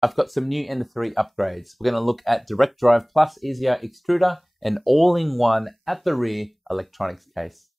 I've got some new Ender 3 upgrades. We're going to look at Direct Drive Plus EZR Extruder and all-in-one at the rear electronics case.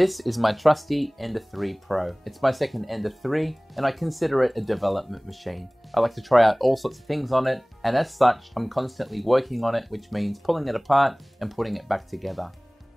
This is my trusty Ender 3 Pro. It's my second Ender 3 and I consider it a development machine. I like to try out all sorts of things on it and as such I'm constantly working on it which means pulling it apart and putting it back together.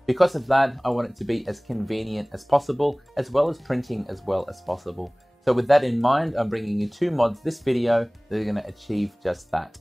Because of that I want it to be as convenient as possible as well as printing as well as possible. So with that in mind I'm bringing you two mods this video that are going to achieve just that.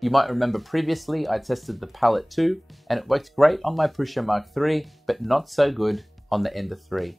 You might remember previously I tested the Palette 2 and it worked great on my Prusa Mark 3 but not so good on the Ender 3.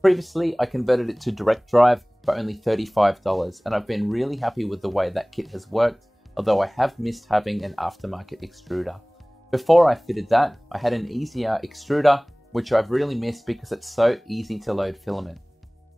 Previously, I converted it to direct drive for only $35 and I've been really happy with the way that kit has worked, although I have missed having an aftermarket extruder. Before I fitted that, I had an EZR extruder, which I've really missed because it's so easy to load filament.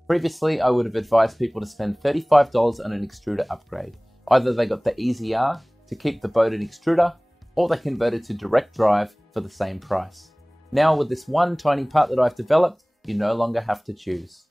Previously, I would have advised people to spend $35 on an extruder upgrade. Either they got the EZR to keep the Bowden extruder, or they converted to direct drive for the same price. Now with this one tiny part that I've developed, you no longer have to choose.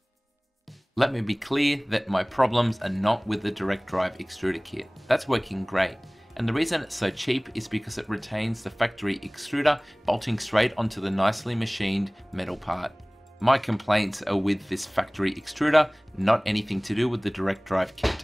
Let me be clear that my problems are not with the direct drive extruder kit. That's working great. And the reason it's so cheap is because it retains the factory extruder bolting straight onto the nicely machined metal part. My complaints are with this factory extruder, not anything to do with the direct drive kit.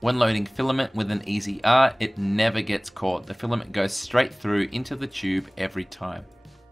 When loading filament with an EZR, it never gets caught. The filament goes straight through into the tube every time.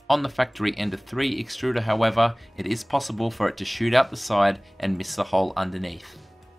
On the factory Ender 3 extruder however, it is possible for it to shoot out the side and miss the hole underneath.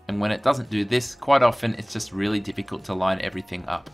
And when it doesn't do this, quite often it's just really difficult to line everything up.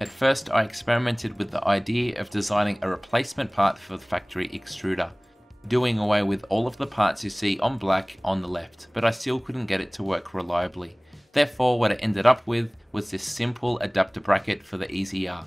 At first I experimented with the idea of designing a replacement part for the factory extruder, doing away with all of the parts you see on black on the left, but I still couldn't get it to work reliably. Therefore what I ended up with was this simple adapter bracket for the EZR.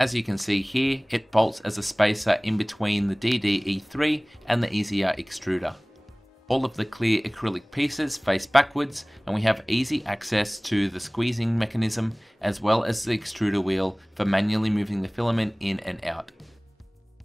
As you can see here, it bolts as a spacer in between the DDE3 and the EZR extruder. All of the clear acrylic pieces face backwards and we have easy access to the squeezing mechanism as well as the extruder wheel for manually moving the filament in and out.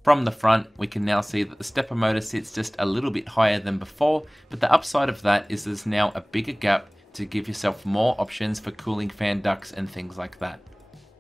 From the front, we can now see that the stepper motor sits just a little bit higher than before, but the upside of that is there's now a bigger gap to give yourself more options for cooling fan ducts and things like that.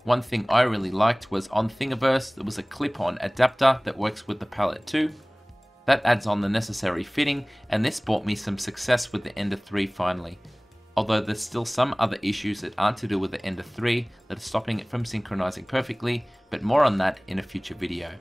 One thing I really liked was on Thingiverse, there was a clip-on adapter that works with the Palette 2. That adds on the necessary fitting, and this brought me some success with the Ender 3 finally. Although there's still some other issues that aren't to do with the Ender 3 that are stopping it from synchronizing perfectly, but more on that in a future video.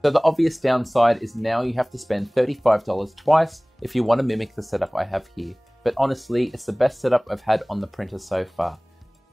So the obvious downside is now you have to spend $35 twice if you want to mimic the setup I have here. But honestly, it's the best setup I've had on the printer so far.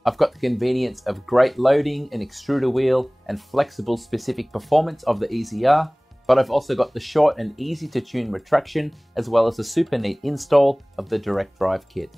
I've got the convenience of great loading, an extruder wheel, and flexible specific performance of the EZR, but I've also got the short and easy to tune retraction, as well as a super neat install of the direct drive kit.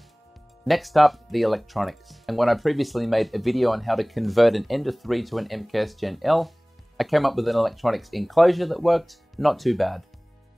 Next up, the electronics. And when I previously made a video on how to convert an Ender 3 to an MKS Gen L, I came up with an electronics enclosure that worked not too bad.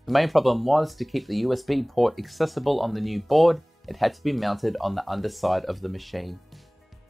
The main problem was to keep the USB port accessible on the new board, it had to be mounted on the underside of the machine.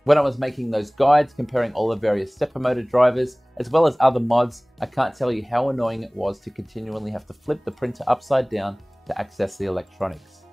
When I was making those guides comparing all the various stepper motor drivers, as well as other mods, I can't tell you how annoying it was to continually have to flip the printer upside down to access the electronics.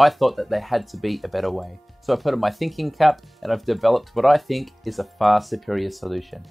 I thought that there had to be a better way, so I put on my thinking cap and I've developed what I think is a far superior solution.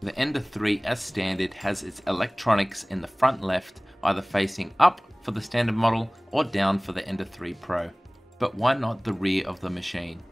The Ender 3 as standard has its electronics in the front left, either facing up for the standard model or down for the Ender 3 Pro. But why not the rear of the machine?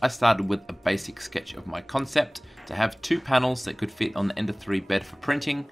I started with a basic sketch of my concept to have two panels that could fit on the Ender 3 bed for printing.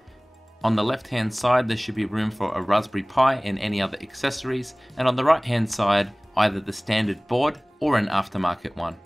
On the left hand side there should be room for a Raspberry Pi and any other accessories and on the right hand side either the standard board or an aftermarket one.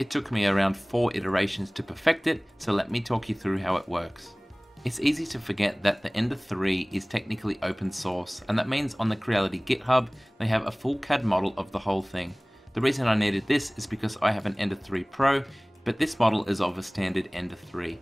It took me around 4 iterations to perfect it so let me talk you through how it works. It's easy to forget that the Ender 3 is technically open source and that means on the Creality GitHub they have a full CAD model of the whole thing the reason I needed this is because I have an Ender 3 Pro, but this model is of a standard Ender 3.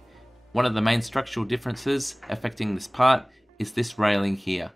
One of the main structural differences affecting this part is this railing here.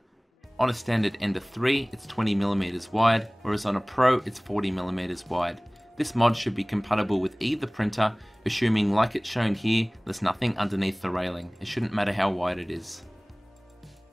On a standard Ender 3, it's 20mm wide, whereas on a Pro, it's 40mm wide. This mod should be compatible with either printer, assuming like it's shown here, there's nothing underneath the railing. It shouldn't matter how wide it is.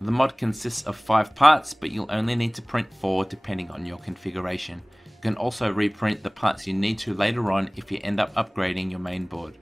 The mod consists of 5 parts, but you'll only need to print 4 depending on your configuration. You can also reprint the parts you need to later on if you end up upgrading your main board.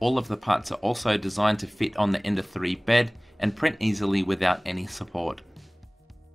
All of the parts are also designed to fit on the Ender 3 bed and print easily without any support.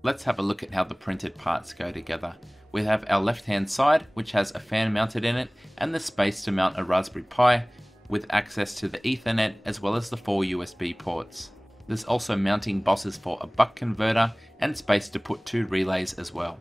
Let's have a look at how the printed parts go together. We have our left hand side which has a fan mounted in it and the space to mount a Raspberry Pi with access to the Ethernet as well as the four USB ports. There's also mounting bosses for a buck converter and space to put two relays as well.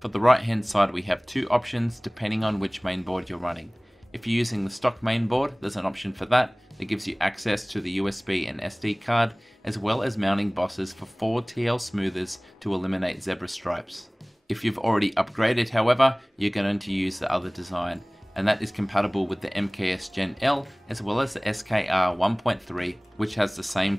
For the right hand side we have two options depending on which mainboard you're running. If you're using the stock mainboard, there's an option for that that gives you access to the USB and SD card as well as mounting bosses for 4 TL smoothers to eliminate zebra stripes. If you've already upgraded however, you're going to use the other design and that is compatible with the MKS Gen L as well as the SKR 1.3 which has the same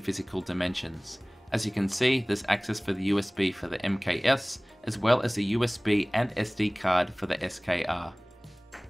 physical dimensions. As you can see there's access for the USB for the MKS as well as a USB and SD card for the SKR.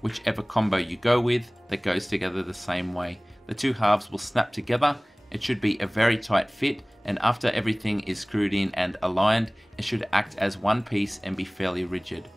Whichever combo you go with, that goes together the same way. The two halves will snap together, it should be a very tight fit and after everything is screwed in and aligned, it should act as one piece and be fairly rigid.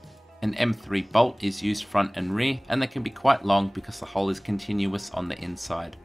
An M3 bolt is used front and rear and they can be quite long because the hole is continuous on the inside.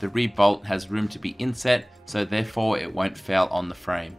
The rear bolt has room to be inset so therefore it won't foul on the frame.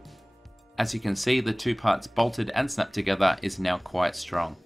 As you can see the two parts bolted and snapped together is now quite strong.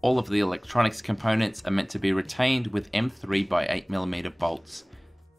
All of the electronics components are meant to be retained with M3 by 8mm bolts.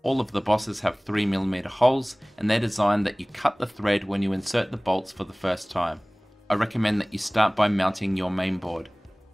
All of the bosses have 3mm holes and they're designed that you cut the thread when you insert the bolts for the first time. I recommend that you start by mounting your mainboard.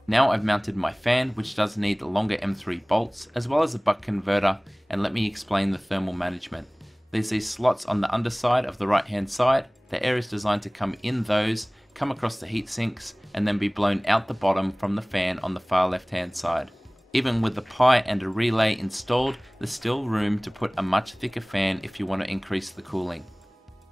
Now I've mounted my fan, which does need longer M3 bolts, as well as a buck converter, and let me explain the thermal management. There's these slots on the underside of the right hand side. The air is designed to come in those, come across the heat sinks, and then be blown out the bottom from the fan on the far left hand side. Even with the Pi and a relay installed, there's still room to put a much thicker fan if you want to increase the cooling.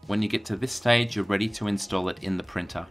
When you get to this stage, you're ready to install it in the printer.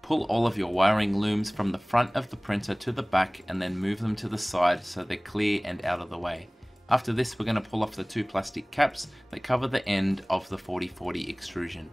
Pull all of your wiring looms from the front of the printer to the back and then move them to the side so they're clear and out of the way. After this we're going to pull off the two plastic caps that cover the end of the 4040 extrusion.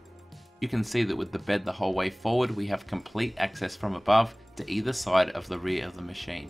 You can see that with the bed the whole way forward we have complete access from above to either side of the rear of the machine.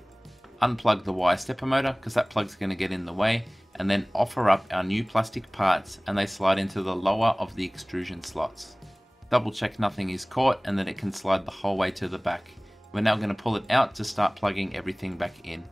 Unplug the Y stepper motor because that plug's going to get in the way and then offer up our new plastic parts and they slide into the lower of the extrusion slots double check nothing is caught and that it can slide the whole way to the back. We're now going to pull it out to start plugging everything back in.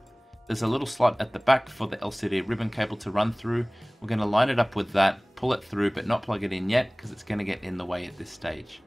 There's a little slot at the back for the LCD ribbon cable to run through. We're going to line it up with that, pull it through but not plug it in yet because it's going to get in the way at this stage.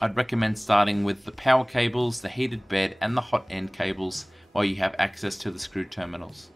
I'd recommend starting with the power cables, the heated bed and the hot end cables while you have access to the screw terminals.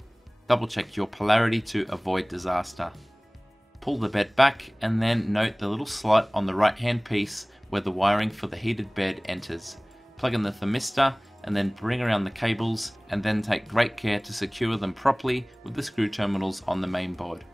Double check your polarity to avoid disaster. Pull the bed back and then note the little slot on the right hand piece where the wiring for the heated bed enters. Plug in the thermistor and then bring around the cables and then take great care to secure them properly with the screw terminals on the main board.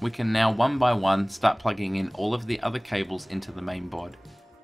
We can now one by one start plugging in all of the other cables into the main board.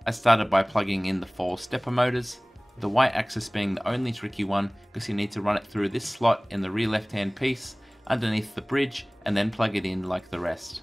I started by plugging in the four stepper motors, the Y axis being the only tricky one because you need to run it through this slot in the rear left hand piece underneath the bridge and then plug it in like the rest.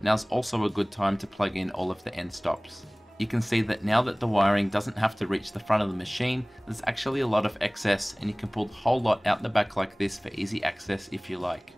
Now's also a good time to plug in all of the end stops you can see that now that the wiring doesn't have to reach the front of the machine, there's actually a lot of excess and you can pull the whole lot out the back like this for easy access if you like.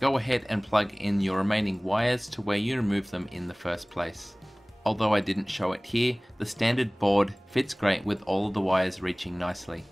Go ahead and plug in your remaining wires to where you removed them in the first place. Although I didn't show it here, the standard board fits great with all the wires reaching nicely.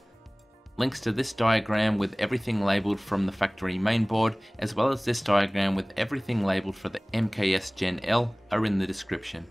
Links to this diagram with everything labelled from the factory mainboard as well as this diagram with everything labelled for the MKS Gen L are in the description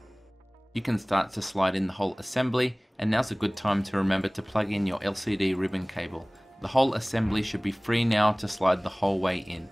you can start to slide in the whole assembly and now's a good time to remember to plug in your LCD ribbon cable. The whole assembly should be free now to slide the whole way in.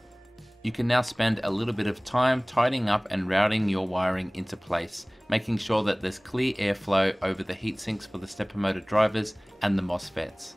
You can now spend a little bit of time tidying up and routing your wiring into place, making sure that there's clear airflow over the heatsinks for the stepper motor drivers and the MOSFETs.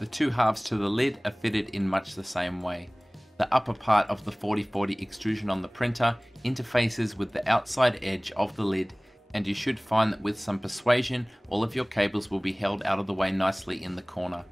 The two halves to the lid are fitted in much the same way. The upper part of the 4040 extrusion on the printer interfaces with the outside edge of the lid and you should find that with some persuasion, all of your cables will be held out of the way nicely in the corner.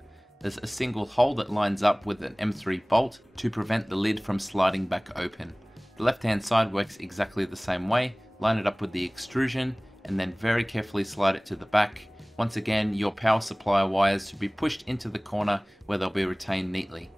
There's a single hole that lines up with an M3 bolt to prevent the lid from sliding back open. The left hand side works exactly the same way, line it up with the extrusion and then very carefully slide it to the back. Once again, your power supply wires should be pushed into the corner where they'll be retained neatly.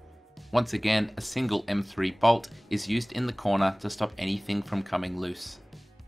Once again, a single M3 bolt is used in the corner to stop anything from coming loose.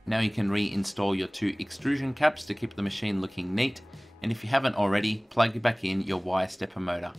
Now you can reinstall your two extrusion caps to keep the machine looking neat, and if you haven't already, plug back in your Y stepper motor.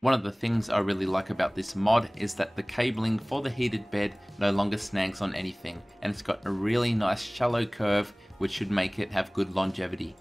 One of the things I really like about this mod is that the cabling for the heated bed no longer snags on anything and it's got a really nice shallow curve which should make it have good longevity.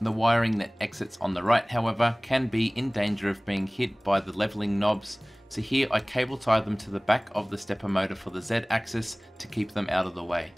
The wiring that exits on the right however can be in danger of being hit by the leveling knobs so here I cable tie them to the back of the stepper motor for the Z axis to keep them out of the way.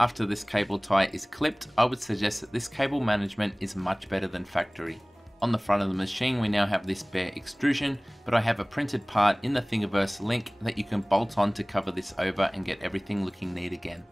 After this cable tie is clipped, I would suggest that this cable management is much better than factory. On the front of the machine we now have this bare extrusion, but I have a printed part in the Thingiverse link that you can bolt on to cover this over and get everything looking neat again.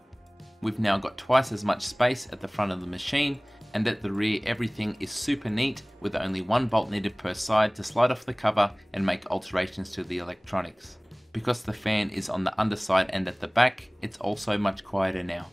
We've now got twice as much space at the front of the machine, and at the rear everything is super neat with only one bolt needed per side to slide off the cover and make alterations to the electronics. Because the fan is on the underside and at the back, it's also much quieter now.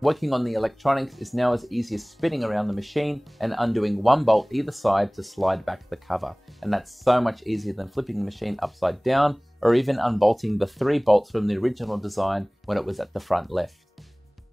Working on the electronics is now as easy as spinning around the machine and undoing one bolt either side to slide back the cover. And that's so much easier than flipping the machine upside down or even unbolting the three bolts from the original design when it was at the front left.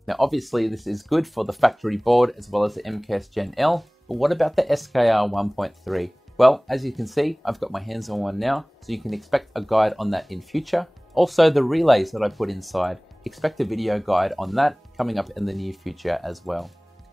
Now obviously this is good for the factory board as well as the MKS Gen L, but what about the SKR 1.3? Well, as you can see, I've got my hands on one now, so you can expect a guide on that in future. Also the relays that I put inside, expect a video guide on that coming up in the near future as well.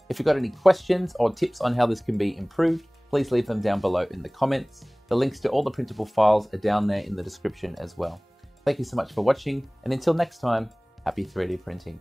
If you've got any questions or tips on how this can be improved, please leave them down below in the comments. The links to all the printable files are down there in the description as well. Thank you so much for watching, and until next time, happy 3D printing.